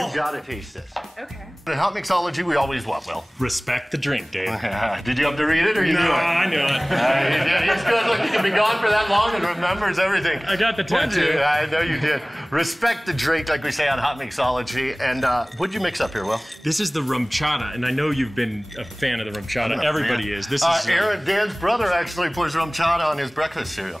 You oh. gotta taste this. Okay. In hot mixology, we always what, Will? Respect the drink, Dave. Did you have to read it or you no, knew it? I knew it. He's good. Look, he can be gone for that long and remembers everything. I got the What'd tattoo. you- I know you did. Respect the drink, like we say on Hot Mixology. And uh, what'd you mix up here, Will? This is the rum chata, and I know you've been a fan of the rum chata. Everybody Man. is. This uh, is uh, Aaron, Dan's brother, actually pours rum chata on his breakfast cereal.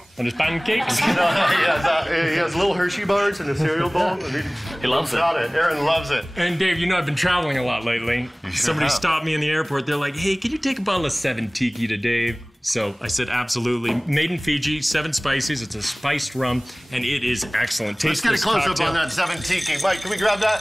on his pancakes. he, has, uh, he has little Hershey bars in a cereal bowl. And he, He loves it. Aaron loves it. And Dave, you know I've been traveling a lot lately. sure Somebody have. stopped me in the airport. They're like, "Hey, can you take a bottle of Seven Tiki to Dave?" So I said, "Absolutely." Made in Fiji, seven spices. It's a spiced rum, and it is excellent. Let's Taste get a close up on that seven tiki. Mike, can we grab that?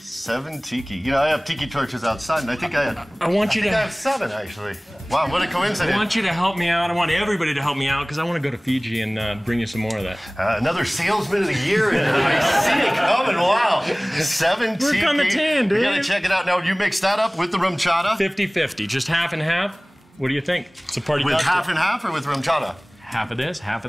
Seven tiki. You know, I have tiki torches outside, and I think I had. I want you I think I to. have seven actually. Wow, what a coincidence! I want you to help me out. I want everybody to help me out because I want to go to Fiji and uh, bring you some more of that. Uh, another salesman of the year. and I see it coming. Wow, seven Work tiki. on the tan, We gotta check it out now. You mix that up with the rum chata. 50-50, just half and half. What do you think? It's a party cocktail. With cocktail. half and half, or with rum chata? half of this, half of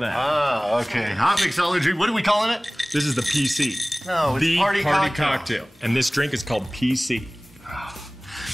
that. Ah, okay. Hot mixology. What are we calling it? this is the PC. No, it's the party, cocktail. cocktail. And this drink is called PC.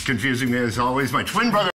Confusing me as always. My twin brother.